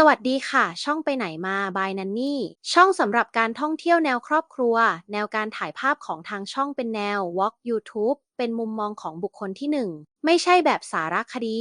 สวัสดีค่ะ ช่องไปไหนมาบายนันนี่ ช่องสำหรับการท่องเที่ยวแนวครอบครัว แนวการถ่ายภาพของทางช่องเป็นแนว Walk YouTube เป็นมุมมองของบุคคลที่หนึ่งไม่ใช่แบบสารคดี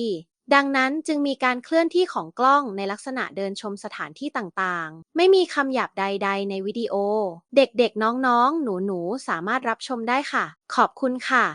ดังนั้นจึงมีการเคลื่อนที่ของกล้องในลักษณะเดินชมสถานที่ต่างๆ ไม่มีคำหยาบใด ๆ ในวิดีโอ เด็กๆ น้องๆ หนูๆ สามารถรับชมได้ค่ะ ขอบคุณค่ะ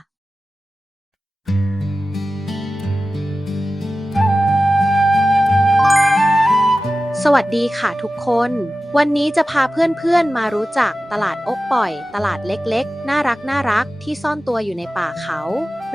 สวัสดีค่ะทุกคน วันนี้จะพาเพื่อนๆมารู้จักตลาดอกปล่อย ตลาดเล็กๆ น่ารักน่ารักที่ซ่อนตัวอยู่ในป่าเขา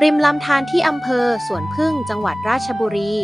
ริมลำธารที่อำเภอสวนพึ่งจังหวัดราชบุรี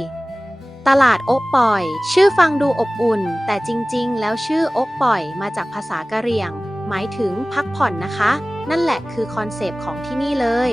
ตลาดอกปล่อย ชื่อฟังดูอบอุ่น แต่จริงๆ แล้วชื่ออกปล่อยมาจากภาษากะเหรี่ยง หมายถึงพักผ่อนนะคะ นั่นแหละคือคอนเซปต์ของที่นี่เลย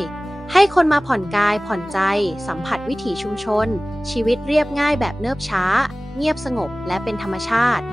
ให้คนมาผ่อนกายผ่อนใจ สัมผัสวิถีชุมชน ชีวิตเรียบง่ายแบบเนิบช้า เงียบสงบและเป็นธรรมชาติ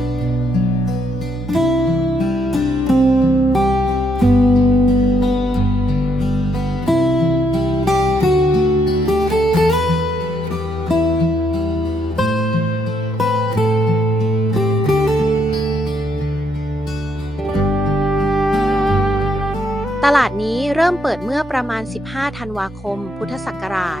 ตลาดนี้เริ่มเปิดเมื่อประมาณ 15 ธันวาคม พุทธศักราช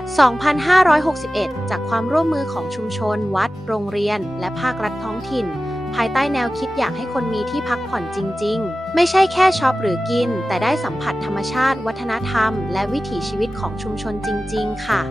2561 จากความร่วมมือของชุมชน วัด โรงเรียน และภาครัฐท้องถิ่น ภายใต้แนวคิดอยากให้คนมีที่พักผ่อนจริง ๆ ไม่ใช่แค่ช็อปหรือกิน แต่ได้สัมผัสธรรมชาติ วัฒนธรรม และวิถีชีวิตของชุมชนจริง ๆ ค่ะ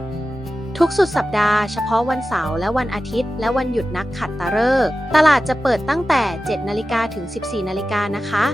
ทุกสุดสัปดาห์เฉพาะวันเสาร์และวันอาทิตย์ และวันหยุดนักขัดตฤกษ์ตลาดจะเปิดตั้งแต่ 7 นาฬิกาถึง 14 นาฬิกานะคะ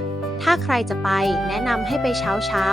ถ้าใครจะไปแนะนำให้ไปเช้าเช้า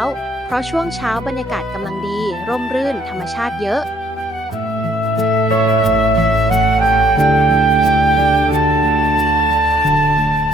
เพราะช่วงเช้าบรรยากาศกำลังดี ร่มรื่นธรรมชาติเยอะ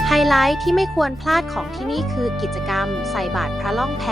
ไฮไลท์ที่ไม่ควรพลาดของที่นี่คือกิจกรรม ใส่บาตรพระล่องแพ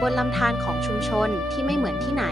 บนลำธารของชุมชนที่ไม่เหมือนที่ไหน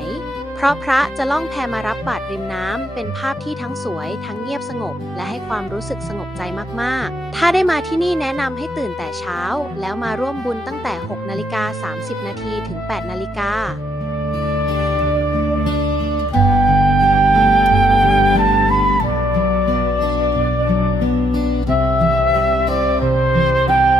เพราะพระจะล่องแพมารับบาตรริมน้ำเป็นภาพที่ทั้งสวย ทั้งเงียบสงบ และให้ความรู้สึกสงบใจมากๆ ถ้าได้มาที่นี่แนะนำให้ตื่นแต่เช้า แล้วมาร่วมบุญตั้งแต่ 6 นาฬิกา 30 นาทีถึง 8 นาฬิกา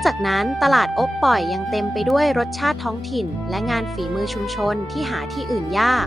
อกจากนั้นตลาดอกปล่อยยังเต็มไปด้วยรสชาติท้องถิ่น และงานฝีมือชุมชนที่หาที่อื่นยาก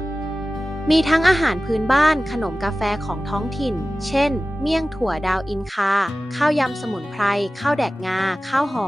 มีทั้งอาหารพื้นบ้านขนมกาแฟของท้องถิ่น เช่น เมี่ยงถั่วดาวอินคา ข้าวยำสมุนไพร ข้าวแดกงา ข้าวห่อ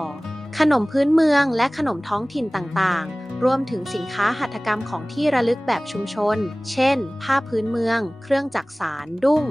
ขนมพื้นเมืองและขนมท้องถิ่นต่างๆ รวมถึงสินค้าหัตถกรรมของที่ระลึกแบบชุมชน เช่น ผ้าพื้นเมือง เครื่องจักสานดุ้ง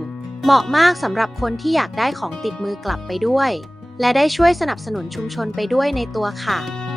เหมาะมากสำหรับคนที่อยากได้ของติดมือกลับไปด้วย และได้ช่วยสนับสนุนชุมชนไปด้วยในตัวค่ะ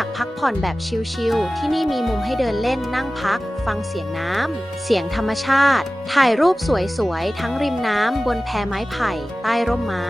ากพักผ่อนแบบชิลๆ ที่นี่มีมุมให้เดินเล่นนั่งพัก ฟังเสียงน้ำ เสียงธรรมชาติ ถ่ายรูปสวยๆ ทั้งริมน้ำ บนแพไม้ไผ่ ใต้ร่มไม้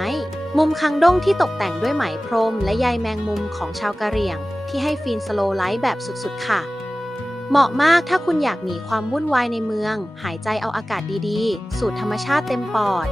มุมคังด้งที่ตกแต่งด้วยไหมพรม และใยแมงมุมของชาวกะเหรี่ยง ที่ให้ฟีนสโลไลท์แบบสุดๆ ค่ะ เหมาะมากถ้าคุณอยากหนีความวุ่นวายในเมือง หายใจเอาอากาศดีๆ สูดธรรมชาติเต็มปอด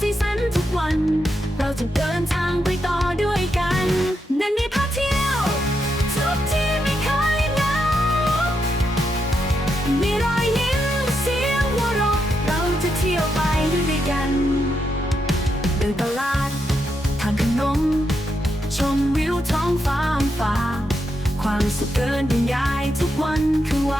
สีสันทุกวัน เราจะเดินทางไปต่อด้วย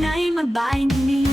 ไหนมาบายนี้